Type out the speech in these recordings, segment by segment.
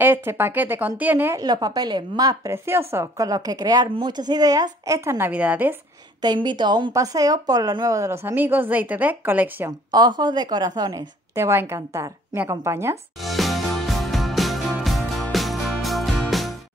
Este paquete contiene los papeles más preciosos con los que crear muchas ideas estas navidades. Te invito a un paseo por lo nuevo de los amigos de ITD Collection. Ojos de corazones. Te va a encantar. ¿Me acompañas?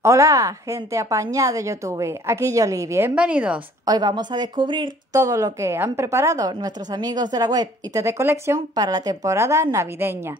Hola, gente apañada de YouTube. Aquí Yoli, bienvenidos. Hoy vamos a descubrir todo lo que han preparado nuestros amigos de la web ITD Collection para la temporada navideña.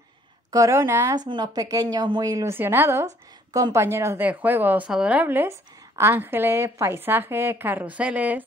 Coronas, unos pequeños muy ilusionados, compañeros de juegos adorables, ángeles, paisajes, carruseles.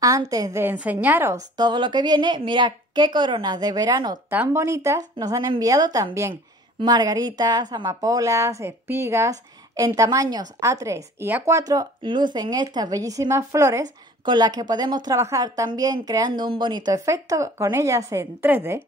Antes de enseñaros todo lo que viene, mirad qué coronas de verano tan bonitas nos han enviado también margaritas, amapolas, espigas. En tamaños A3 y A4 lucen estas bellísimas flores con las que podemos trabajar también creando un bonito efecto con ellas en 3D.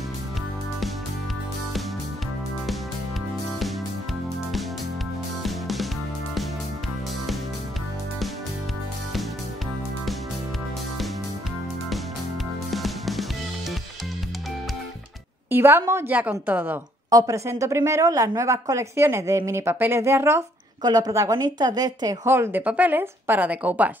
Y vamos ya con todo. Os presento primero las nuevas colecciones de mini papeles de arroz con los protagonistas de este haul de papeles para decoupage.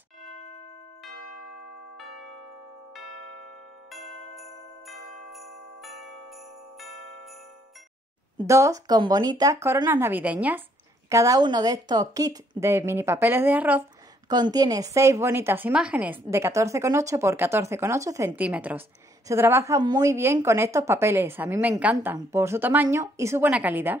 Dos con bonitas coronas navideñas. Cada uno de estos kits de mini papeles de arroz contiene seis bonitas imágenes de 14,8 x 14,8 centímetros se trabaja muy bien con estos papeles, a mí me encantan por su tamaño y su buena calidad.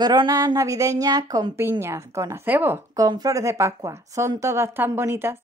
Coronas navideñas con piñas, con acebo, con flores de Pascua. Son todas tan bonitas.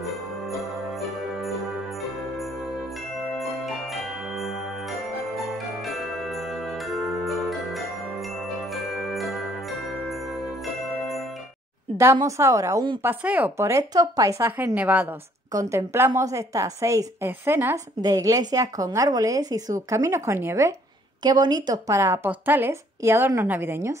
Damos ahora un paseo por estos paisajes nevados. Contemplamos estas seis escenas de iglesias con árboles y sus caminos con nieve. Qué bonitos para postales y adornos navideños.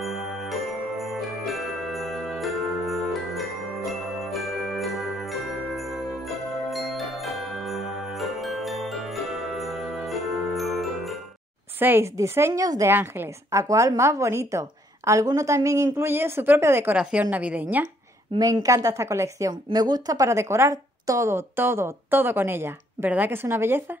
Seis diseños de ángeles, a cuál más bonito. Alguno también incluye su propia decoración navideña. Me encanta esta colección. Me gusta para decorar todo, todo, todo con ella. ¿Verdad que es una belleza?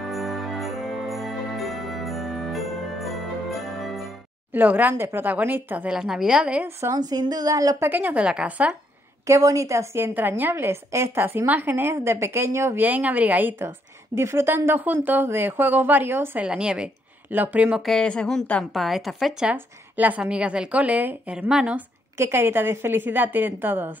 Los grandes protagonistas de las Navidades son sin duda los pequeños de la casa. Qué bonitas y entrañables estas imágenes de pequeños bien abrigaditos, disfrutando juntos de juegos varios en la nieve. Los primos que se juntan para estas fechas, las amigas del cole, hermanos, qué carita de felicidad tienen todos.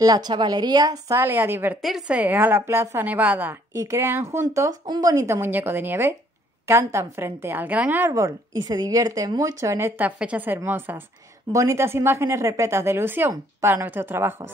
La chavalería sale a divertirse a la Plaza Nevada y crean juntos un bonito muñeco de nieve. Cantan frente al gran árbol y se divierten mucho en estas fechas hermosas. Bonitas imágenes repletas de ilusión para nuestros trabajos.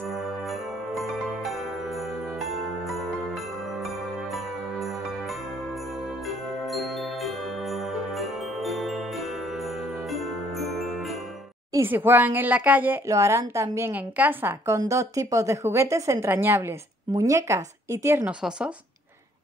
Y si juegan en la calle, lo harán también en casa, con dos tipos de juguetes entrañables, muñecas y tiernos osos.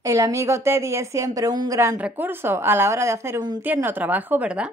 El amigo Teddy es siempre un gran recurso a la hora de hacer un tierno trabajo, ¿verdad?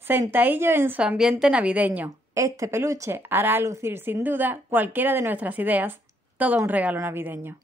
Sentadillo en su ambiente navideño. Este peluche hará lucir sin duda cualquiera de nuestras ideas, todo un regalo navideño.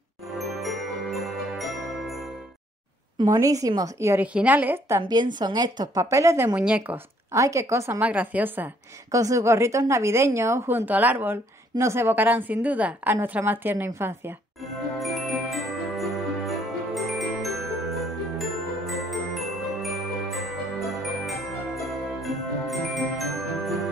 Monísimos y originales también son estos papeles de muñecos. ¡Ay, qué cosa más graciosa! Con sus gorritos navideños junto al árbol nos evocarán sin duda a nuestra más tierna infancia.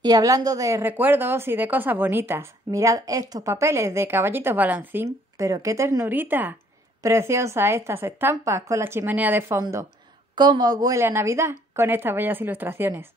Y hablando de recuerdos y de cosas bonitas, mirad estos papeles de caballitos balancín, pero qué ternurita. Preciosa estas estampas con la chimenea de fondo. ¿Cómo huele a Navidad con estas bellas ilustraciones?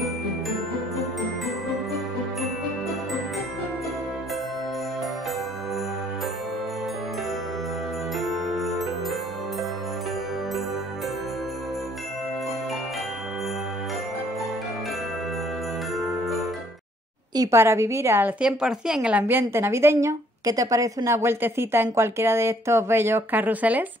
Y para vivir al 100% el ambiente navideño, ¿qué te parece una vueltecita en cualquiera de estos bellos carruseles?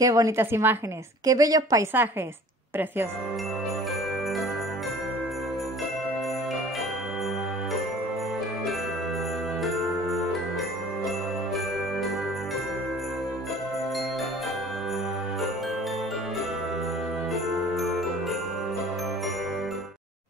Qué bonitas imágenes, qué bellos paisajes, preciosos.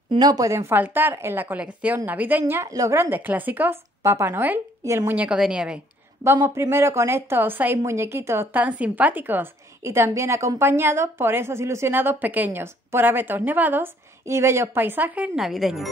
No pueden faltar en la colección navideña los grandes clásicos, Papá Noel y el muñeco de nieve. Vamos primero con estos seis muñequitos tan simpáticos y también acompañados por esos ilusionados pequeños, por abetos nevados y bellos paisajes navideños.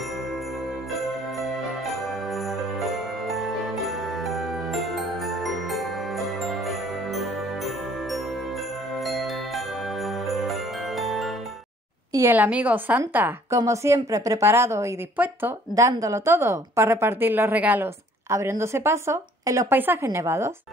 Y el amigo Santa, como siempre preparado y dispuesto, dándolo todo para repartir los regalos, abriéndose paso en los paisajes nevados.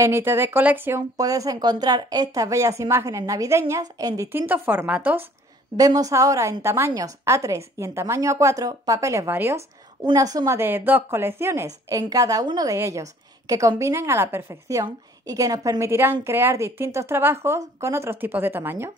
En ITD Collection puedes encontrar estas bellas imágenes navideñas en distintos formatos. Vemos ahora en tamaños A3 y en tamaño A4 papeles varios, una suma de dos colecciones en cada uno de ellos, que combinan a la perfección y que nos permitirán crear distintos trabajos con otros tipos de tamaño.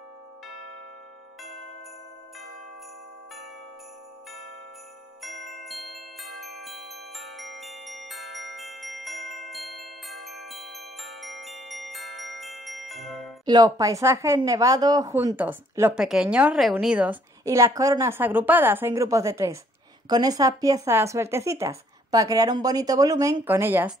Los paisajes nevados juntos, los pequeños reunidos y las coronas agrupadas en grupos de tres, con esas piezas sueltecitas, para crear un bonito volumen con ellas.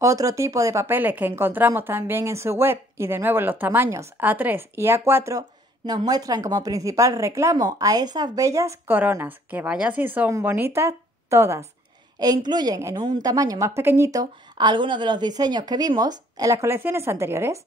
Otro tipo de papeles que encontramos también en su web y de nuevo en los tamaños A3 y A4 nos muestran como principal reclamo a esas bellas coronas, que vaya si son bonitas todas, e incluyen en un tamaño más pequeñito algunos de los diseños que vimos en las colecciones anteriores.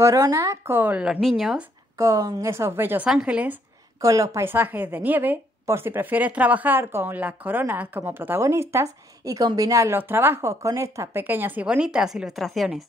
Corona con los niños, con esos bellos ángeles, con los paisajes de nieve, por si prefieres trabajar con las coronas como protagonistas y combinar los trabajos con estas pequeñas y bonitas ilustraciones.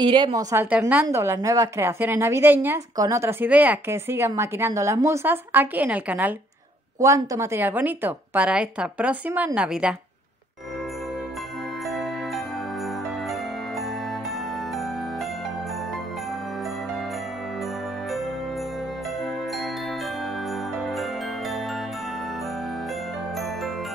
Iremos alternando las nuevas creaciones navideñas con otras ideas que sigan maquinando las musas aquí en el canal. ¡Cuánto material bonito para esta próxima Navidad!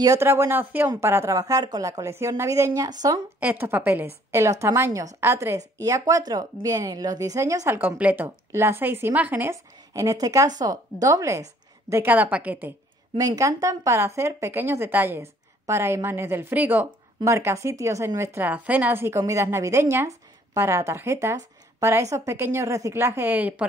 Y otra buena opción para trabajar con la colección navideña son estos papeles. En los tamaños A3 y A4 vienen los diseños al completo, las seis imágenes, en este caso dobles, de cada paquete. Me encantan para hacer pequeños detalles, para imanes del frigo, marcar sitios en nuestras cenas y comidas navideñas, para tarjetas, para esos pequeños reciclajes, por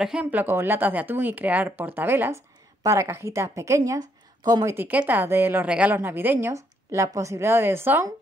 ejemplo, con latas de atún y crear portavelas, para cajitas pequeñas, como etiquetas de los regalos navideños, las posibilidades son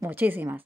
muchísimas.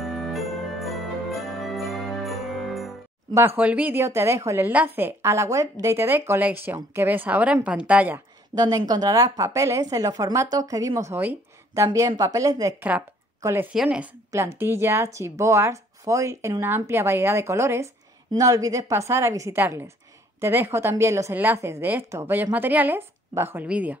Bajo el vídeo te dejo el enlace a la web de ITD Collection que ves ahora en pantalla, donde encontrarás papeles en los formatos que vimos hoy, también papeles de scrap, colecciones, plantillas, chipboards, foil en una amplia variedad de colores. No olvides pasar a visitarles. Te dejo también los enlaces de estos bellos materiales bajo el vídeo.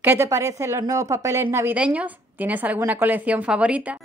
¿Qué te parecen los nuevos papeles navideños? ¿Tienes alguna colección favorita?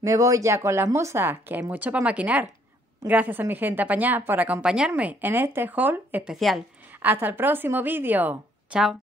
Me voy ya con las musas, que hay mucho para maquinar. Gracias a mi gente apañada por acompañarme en este haul especial. Hasta el próximo vídeo. Chao.